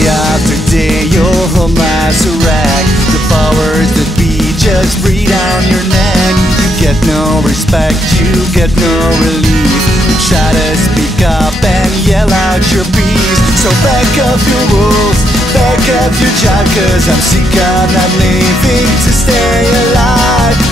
Day after day, your whole life's a wreck. The powers that be just breathe down your neck. You get no respect, you get no relief. You try to speak up and yell out your piece. So back up your rules, back up your job, cause I'm sick of not living to stay alive.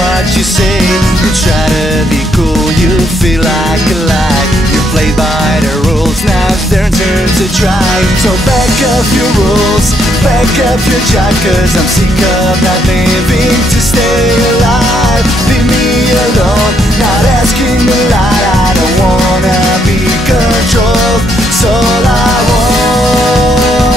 What you say? You try to be cool, you feel like a lie. You play by the rules, now it's their turn to try. So back up your rules, back up your job, cause I'm sick of not living to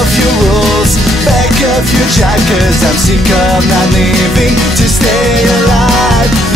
of your rules, back of your job I'm sick of not living to stay alive.